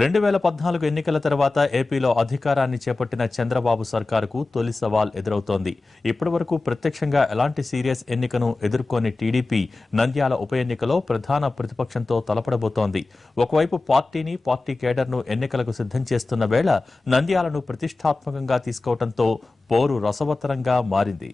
రెండు వేల పద్నాలుగు ఎన్నికల తర్వాత ఏపీలో అధికారాన్ని చేపట్టిన చంద్రబాబు సర్కారుకు తొలి సవాల్ ఎదురవుతోంది. ఇప్పటివరకు ప్రత్యక్షంగా ఎలాంటి సీరియస్ ఎన్నికను ఎదుర్కొని టీడీపీ నంద్యాల ఉప ఎన్నికలో ప్రధాన ప్రతిపక్షంతో తలపడబోతోంది. ఒకవైపు పార్టీని పార్టీ కేడర్ను ఎన్నికలకు సిద్ధం చేస్తున్న వేళ నంద్యాలను ప్రతిష్టాత్మకంగా తీసుకోవడంతో పోరు రసవత్తరంగా మారింది.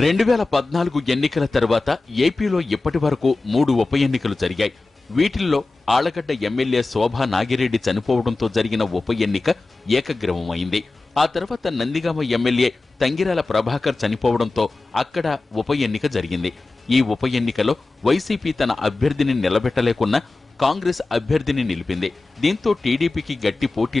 రెండు వేల పద్నాలుగు ఎన్నికల తర్వాత ఏపీలో ఇప్పటి వరకు మూడు ఉప ఎన్నికలు జరిగాయి. వీటిల్లో ఆళ్ళగడ్డ ఎమ్మెల్యే శోభా నాగిరెడ్డి చనిపోవడంతో జరిగిన ఉప ఎన్నిక ఏకగ్రవమైంది ఆ తర్వాత నందిగామ ఎమ్మెల్యే తంగిరాల ప్రభాకర్ చనిపోవడంతో అక్కడ ఉప ఎన్నిక జరిగింది. ఈ ఉప ఎన్నికలో వైసీపీ తన అభ్యర్థిని నిలబెట్టలేకున్నా కాంగ్రెస్ అభ్యర్థిని నిలిపింది. దీంతో టీడీపీకి గట్టి పోటీ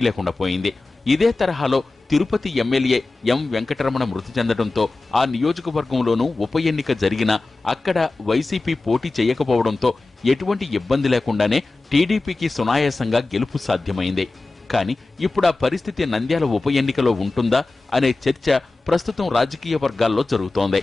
లేకుండా పోయింది. ఇదే తరహాలో తిరుపతి ఎమ్మెల్యే ఎం. వెంకటరమణ మృతి చెందడంతో ఆ నియోజకవర్గంలోనూ ఉప ఎన్నిక జరిగినా అక్కడ వైసీపీ పోటీ చేయకపోవడంతో ఎటువంటి ఇబ్బంది లేకుండానే టీడీపీకి సునాయాసంగా గెలుపు సాధ్యమైంది. కానీ ఇప్పుడు ఆ పరిస్థితి నంద్యాల ఉప ఎన్నికలో ఉంటుందా అనే చర్చ ప్రస్తుతం రాజకీయ వర్గాల్లో జరుగుతోంది.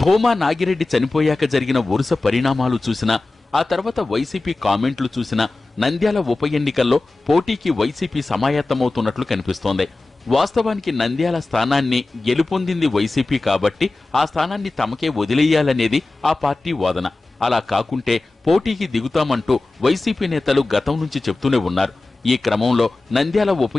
భూమా నాగిరెడ్డి చనిపోయాక జరిగిన వరుస పరిణామాలు చూసినా ఆ తర్వాత వైసీపీ కామెంట్లు చూసిన నంద్యాల ఉప ఎన్నికల్లో పోటీకి వైసీపీ సమాయత్తమవుతున్నట్లు కనిపిస్తోంది. వాస్తవానికి నంద్యాల స్థానాన్ని గెలుపొందింది వైసీపీ కాబట్టి ఆ స్థానాన్ని తమకే వదిలేయాలనేది ఆ పార్టీ వాదన. అలా కాకుంటే పోటీకి దిగుతామంటూ వైసీపీ నేతలు గతం నుంచి చెప్తూనే ఉన్నారు. ఈ క్రమంలో నంద్యాల ఉప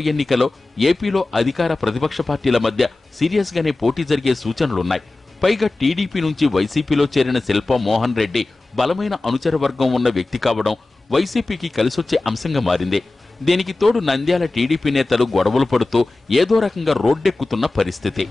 ఎన్నికలో ఏపీలో అధికార ప్రతిపక్ష పార్టీల మధ్య సీరియస్గానే పోటీ జరిగే సూచనలున్నాయి. పైగా టీడీపీ నుంచి వైసీపీలో చేరిన శిల్ప మోహన్ రెడ్డి బలమైన అనుచర వర్గం ఉన్న వ్యక్తి కావడం వైసీపీకి కలిసొచ్చే అంశంగా మారింది. దీనికి తోడు నంద్యాల టీడీపీ నేతలు గొడవలు పడుతూ ఏదో రకంగా రోడ్డెక్కుతున్న పరిస్థితి.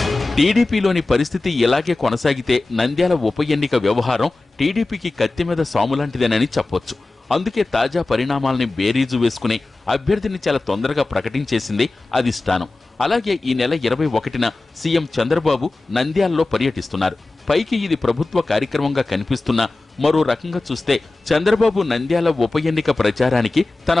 టీడీపీలోని పరిస్థితి ఇలాగే కొనసాగితే నంద్యాల ఉప ఎన్నిక వ్యవహారం టీడీపీకి కత్తి మీద సాములాంటిదేనని చెప్పొచ్చు. అందుకే తాజా పరిణామాల్ని బేరీజు వేసుకుని అభ్యర్థిని చాలా తొందరగా ప్రకటించేసింది అధిష్టానం అలాగే ఈ నెల ఇరవై ఒకటిన సీఎం చంద్రబాబు నంద్యాలలో పర్యటిస్తున్నారు. పైకి ఇది ప్రభుత్వ కార్యక్రమంగా కనిపిస్తున్న మరో రకంగా చూస్తే చంద్రబాబు నంద్యాల ఉప ఎన్నిక ప్రచారానికి తన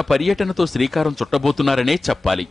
పర్యటనతో శ్రీకారం చుట్టబోతున్నారనే చెప్పాలి.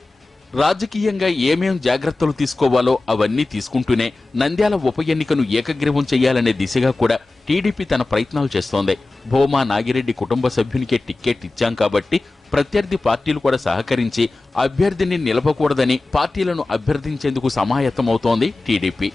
రాజకీయంగా ఏమేం జాగ్రత్తలు తీసుకోవాలో అవన్నీ తీసుకుంటూనే నంద్యాల ఉప ఎన్నికను ఏకగ్రీవం చేయాలనే దిశగా కూడా టీడీపీ తన ప్రయత్నాలు చేస్తోంది. భోమా నాగిరెడ్డి కుటుంబ సభ్యునికే టిక్కెట్ ఇచ్చాం కాబట్టి ప్రత్యర్థి పార్టీలు కూడా సహకరించి అభ్యర్థిని నిలపకూడదని పార్టీలను అభ్యర్థించేందుకు సమాయత్తమవుతోంది టీడీపీ.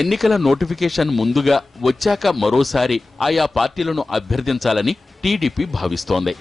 ఎన్నికల నోటిఫికేషన్ ముందుగా వచ్చాక మరోసారి ఆయా పార్టీలను అభ్యర్థించాలని టీడీపీ భావిస్తోంది.